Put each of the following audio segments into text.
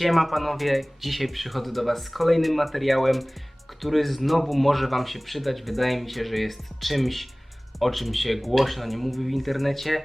Siema panowie, dzisiaj przychodzę do was z kolejnym materiałem, który znowu może wam się przydać. Wydaje mi się, że jest czymś, o czym się głośno nie mówi w internecie,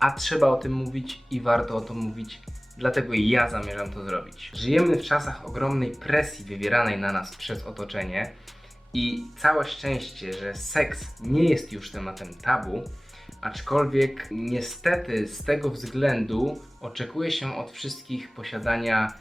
a trzeba o tym mówić i warto o tym mówić. Dlatego ja zamierzam to zrobić. Żyjemy w czasach ogromnej presji wywieranej na nas przez otoczenie i całe szczęście, że seks nie jest już tematem tabu, aczkolwiek niestety z tego względu oczekuje się od wszystkich posiadania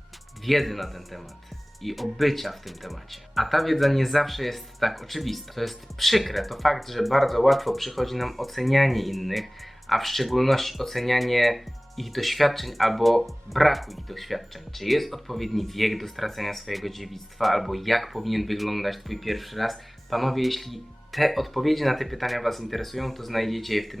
wiedzy na ten temat i obycia w tym temacie. A ta wiedza nie zawsze jest tak oczywista. To jest przykre, to fakt, że bardzo łatwo przychodzi nam ocenianie innych, a w szczególności ocenianie ich doświadczeń albo braku ich doświadczeń. Czy jest odpowiedni wiek do stracenia swojego dziewictwa, albo jak powinien wyglądać Twój pierwszy raz? Panowie, jeśli te odpowiedzi na te pytania Was interesują, to znajdziecie je w tym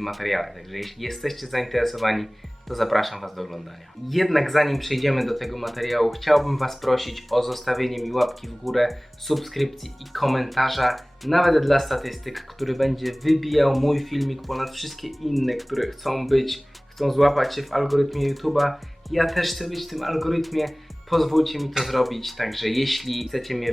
materiale. Także jeśli jesteście zainteresowani, to zapraszam Was do oglądania. Jednak zanim przejdziemy do tego materiału, chciałbym Was prosić o zostawienie mi łapki w górę, subskrypcji i komentarza, nawet dla statystyk, który będzie wybijał mój filmik ponad wszystkie inne, które chcą być, chcą złapać się w algorytmie YouTube'a. Ja też chcę być w tym algorytmie. Pozwólcie mi to zrobić, także jeśli chcecie mnie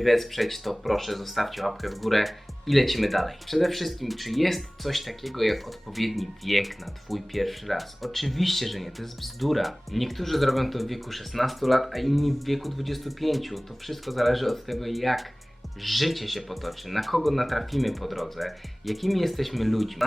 wesprzeć, to proszę zostawcie łapkę w górę i lecimy dalej. Przede wszystkim, czy jest coś takiego jak odpowiedni wiek na Twój pierwszy raz? Oczywiście, że nie, to jest bzdura. Niektórzy zrobią to w wieku 16 lat, a inni w wieku 25. To wszystko zależy od tego, jak życie się potoczy, na kogo natrafimy po drodze, jakimi jesteśmy ludźmi,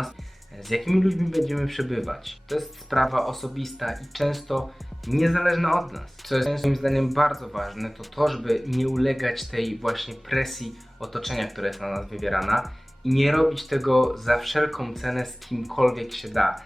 z jakimi ludźmi będziemy przebywać. To jest sprawa osobista i często niezależna od nas. Co jest moim zdaniem bardzo ważne, to to, żeby nie ulegać tej właśnie presji otoczenia, która jest na nas wywierana i nie robić tego za wszelką cenę z kimkolwiek się da.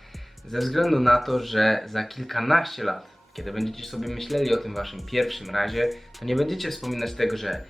Ze względu na to, że za kilkanaście lat, kiedy będziecie sobie myśleli o tym waszym pierwszym razie, to nie będziecie wspominać tego, że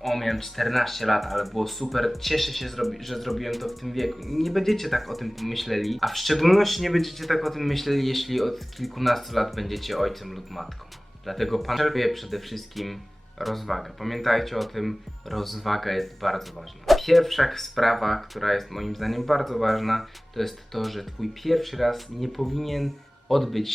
o, miałem 14 lat, ale było super, cieszę się, że zrobiłem to w tym wieku. Nie będziecie tak o tym pomyśleli, a w szczególności nie będziecie tak o tym myśleli, jeśli od kilkunastu lat będziecie ojcem lub matką. Dlatego pan czerpie przede wszystkim rozwaga. Pamiętajcie o tym, rozwaga jest bardzo ważna. Pierwsza sprawa, która jest moim zdaniem bardzo ważna, to jest to, że twój pierwszy raz nie powinien odbyć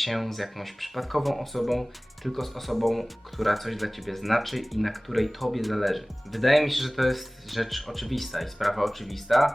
się z jakąś przypadkową osobą, tylko z osobą, która coś dla ciebie znaczy i na której tobie zależy. Wydaje mi się, że to jest rzecz oczywista i sprawa oczywista,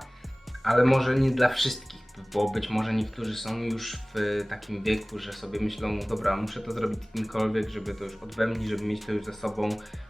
ale może nie dla wszystkich, bo być może niektórzy są już w takim wieku, że sobie myślą, dobra, muszę to zrobić kimkolwiek, żeby to już odbębnić, żeby mieć to już ze sobą,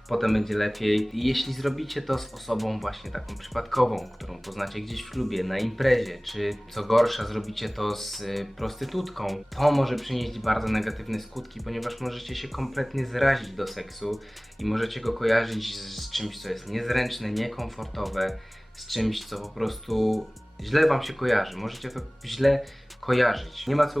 potem będzie lepiej. I jeśli zrobicie to z osobą właśnie taką przypadkową, którą poznacie gdzieś w klubie, na imprezie, czy co gorsza zrobicie to z y, prostytutką, to może przynieść bardzo negatywne skutki, ponieważ możecie się kompletnie zrazić do seksu i możecie go kojarzyć z czymś, co jest niezręczne, niekomfortowe, z czymś, co po prostu źle wam się kojarzy. Możecie to źle kojarzyć. Nie ma co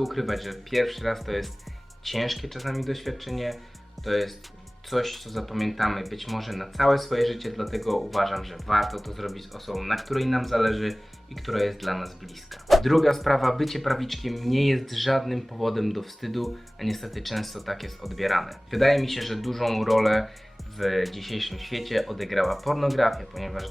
ukrywać, że pierwszy raz to jest ciężkie czasami doświadczenie, to jest coś, co zapamiętamy być może na całe swoje życie, dlatego uważam, że warto to zrobić z osobą, na której nam zależy i która jest dla nas bliska. Druga sprawa, bycie prawiczkiem nie jest żadnym powodem do wstydu, a niestety często tak jest odbierane. Wydaje mi się, że dużą rolę w dzisiejszym świecie odegrała pornografia, ponieważ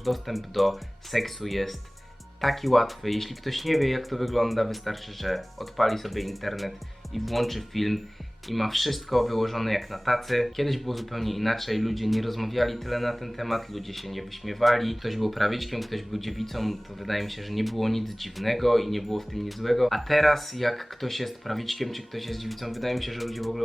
dostęp do seksu jest taki łatwy. Jeśli ktoś nie wie, jak to wygląda, wystarczy, że odpali sobie internet i włączy film i ma wszystko wyłożone jak na tacy. Kiedyś było zupełnie inaczej, ludzie nie rozmawiali tyle na ten temat, ludzie się nie wyśmiewali. Ktoś był prawiczkiem, ktoś był dziewicą, to wydaje mi się, że nie było nic dziwnego i nie było w tym nic złego. A teraz, jak ktoś jest prawiczkiem, czy ktoś jest dziewicą, wydaje mi się, że ludzie w ogóle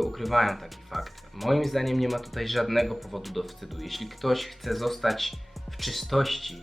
ukrywają taki fakt. Moim zdaniem nie ma tutaj żadnego powodu do wstydu. Jeśli ktoś chce zostać w czystości,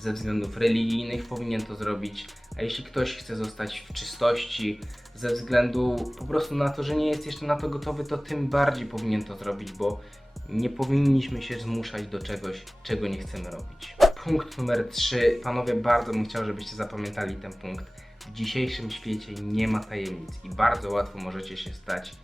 ze względów religijnych powinien to zrobić, a jeśli ktoś chce zostać w czystości ze względu po prostu na to, że nie jest jeszcze na to gotowy, to tym bardziej powinien to zrobić, bo nie powinniśmy się zmuszać do czegoś, czego nie chcemy robić. Punkt numer 3. Panowie, bardzo bym chciał, żebyście zapamiętali ten punkt. W dzisiejszym świecie nie ma tajemnic i bardzo łatwo możecie się stać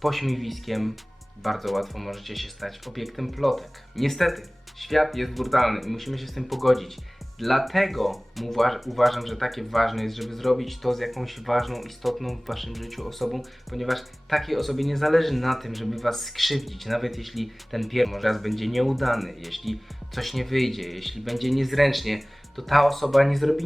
pośmiewiskiem, bardzo łatwo możecie się stać obiektem plotek. Niestety, świat jest brutalny i musimy się z tym pogodzić. Dlatego uważ, uważam, że takie ważne jest, żeby zrobić to z jakąś ważną, istotną w waszym życiu osobą, ponieważ takiej osobie nie zależy na tym, żeby was skrzywdzić, nawet jeśli ten pierwszy raz będzie nieudany, jeśli coś nie wyjdzie, jeśli będzie niezręcznie, to ta osoba nie zrobi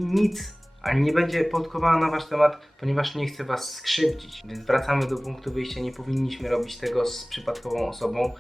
nic, a nie będzie plotkowała na wasz temat, ponieważ nie chce was skrzywdzić. Więc wracamy do punktu wyjścia, nie powinniśmy robić tego z przypadkową osobą,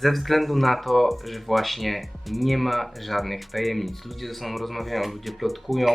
ze względu na to, że właśnie nie ma żadnych tajemnic. Ludzie ze sobą rozmawiają, ludzie plotkują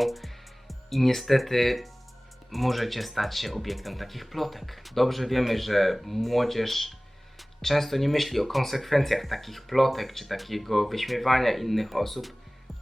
i niestety możecie stać się obiektem takich plotek. Dobrze wiemy, że młodzież często nie myśli o konsekwencjach takich plotek czy takiego wyśmiewania innych osób,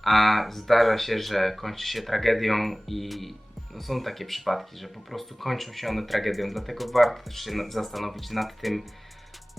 a zdarza się, że kończy się tragedią i no są takie przypadki, że po prostu kończą się one tragedią. Dlatego warto też się zastanowić nad tym,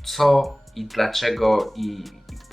co i dlaczego i,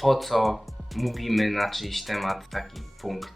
po co mówimy na czyjś temat. Taki punkt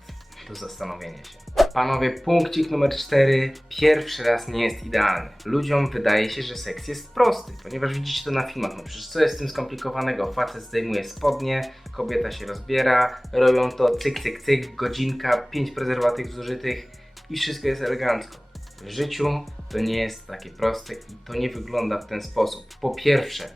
do zastanowienia się. Panowie, punkcik numer 4. Pierwszy raz nie jest idealny. Ludziom wydaje się, że seks jest prosty, ponieważ widzicie to na filmach. No przecież co jest w tym skomplikowanego? Facet zdejmuje spodnie, kobieta się rozbiera, robią to cyk, cyk, cyk, godzinka, 5 prezerwatyw zużytych i wszystko jest elegancko. W życiu to nie jest takie proste i to nie wygląda w ten sposób. Po pierwsze,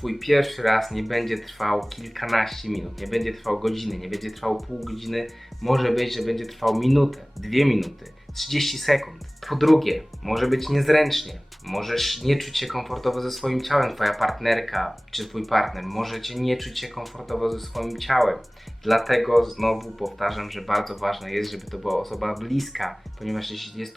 Twój pierwszy raz nie będzie trwał kilkanaście minut, nie będzie trwał godziny, nie będzie trwał pół godziny, może być, że będzie trwał minutę, dwie minuty, 30 sekund. Po drugie, może być niezręcznie. Możesz nie czuć się komfortowo ze swoim ciałem, twoja partnerka czy twój partner możecie nie czuć się komfortowo ze swoim ciałem. Dlatego znowu powtarzam, że bardzo ważne jest, żeby to była osoba bliska, ponieważ jeśli jest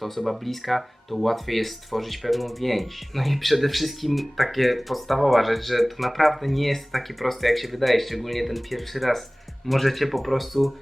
to osoba bliska, to łatwiej jest stworzyć pewną więź. No i przede wszystkim takie podstawowa rzecz, że to naprawdę nie jest takie proste jak się wydaje, szczególnie ten pierwszy raz możecie po prostu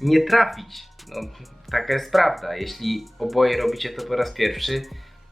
nie trafić. No, taka jest prawda. Jeśli oboje robicie to po raz pierwszy,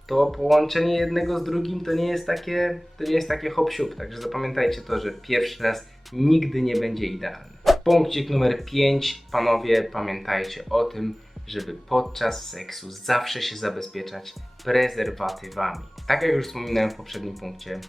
to połączenie jednego z drugim to nie jest takie, to nie jest takie hop siup. Także zapamiętajcie to, że pierwszy raz nigdy nie będzie idealny. Punkcik numer 5. Panowie, pamiętajcie o tym, żeby podczas seksu zawsze się zabezpieczać prezerwatywami. Tak jak już wspominałem w poprzednim punkcie,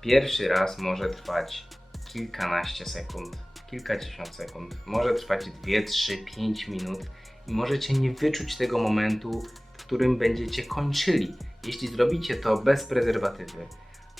pierwszy raz może trwać kilkanaście sekund, kilkadziesiąt sekund, może trwać 2, 3, 5 minut i możecie nie wyczuć tego momentu, w którym będziecie kończyli. Jeśli zrobicie to bez prezerwatywy,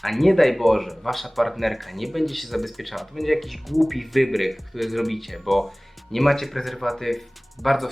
a nie daj Boże, wasza partnerka nie będzie się zabezpieczała, to będzie jakiś głupi wybrych, który zrobicie, bo nie macie prezerwatyw, bardzo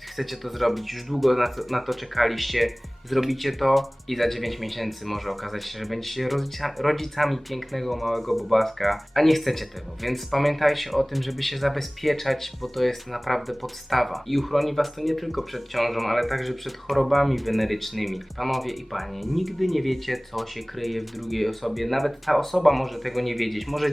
chcecie, to zrobić, już długo na to, na to czekaliście, zrobicie to i za 9 miesięcy może okazać się, że będziecie rodzica, rodzicami pięknego małego bobaska, a nie chcecie tego, więc pamiętajcie o tym, żeby się zabezpieczać, bo to jest naprawdę podstawa. I uchroni was to nie tylko przed ciążą, ale także przed chorobami wenerycznymi. Panowie i panie, nigdy nie wiecie, co się kryje w drugiej osobie, nawet ta osoba może tego nie wiedzieć, może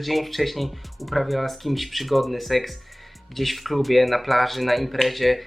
dzień wcześniej uprawiała z kimś przygodny seks, gdzieś w klubie, na plaży, na imprezie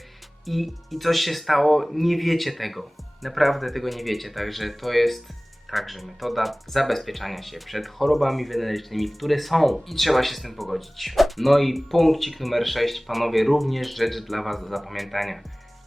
i, i coś się stało, nie wiecie tego. Naprawdę tego nie wiecie, także to jest także metoda zabezpieczania się przed chorobami wenerycznymi, które są i trzeba się z tym pogodzić. No i punkcik numer 6, panowie, również rzecz dla Was do zapamiętania.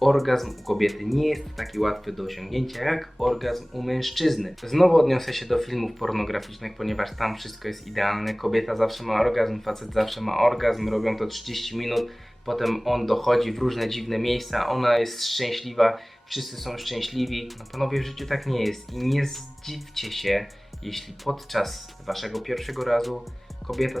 Orgazm u kobiety nie jest taki łatwy do osiągnięcia jak orgazm u mężczyzny. Znowu odniosę się do filmów pornograficznych, ponieważ tam wszystko jest idealne. Kobieta zawsze ma orgazm, facet zawsze ma orgazm, robią to 30 minut, potem on dochodzi w różne dziwne miejsca, ona jest szczęśliwa, wszyscy są szczęśliwi. No panowie, w życiu tak nie jest i nie zdziwcie się, jeśli podczas waszego pierwszego razu kobieta,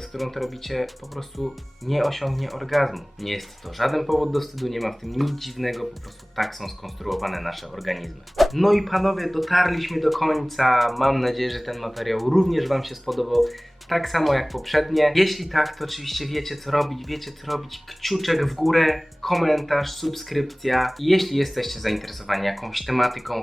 z którą to robicie, po prostu nie osiągnie orgazmu. Nie jest to żaden powód do wstydu, nie ma w tym nic dziwnego, po prostu tak są skonstruowane nasze organizmy. No i panowie, dotarliśmy do końca. Mam nadzieję, że ten materiał również Wam się spodobał. Tak samo jak poprzednie. Jeśli tak, to oczywiście wiecie co robić, wiecie co robić. Kciuczek w górę, komentarz, subskrypcja. Jeśli jesteście zainteresowani jakąś tematyką,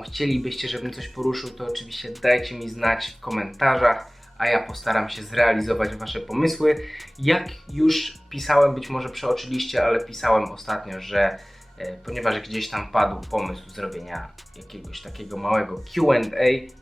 chcielibyście, żebym coś poruszył, to oczywiście dajcie mi znać w komentarzach a ja postaram się zrealizować Wasze pomysły. Jak już pisałem, być może przeoczyliście, ale pisałem ostatnio, że e, ponieważ gdzieś tam padł pomysł zrobienia jakiegoś takiego małego QA,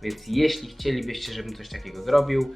więc jeśli chcielibyście, żebym coś takiego zrobił,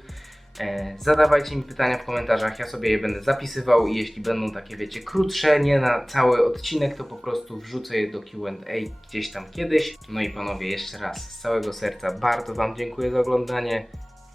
e, zadawajcie mi pytania w komentarzach, ja sobie je będę zapisywał i jeśli będą takie, wiecie, krótsze, nie na cały odcinek, to po prostu wrzucę je do QA gdzieś tam kiedyś. No i panowie, jeszcze raz z całego serca bardzo Wam dziękuję za oglądanie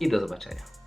i do zobaczenia.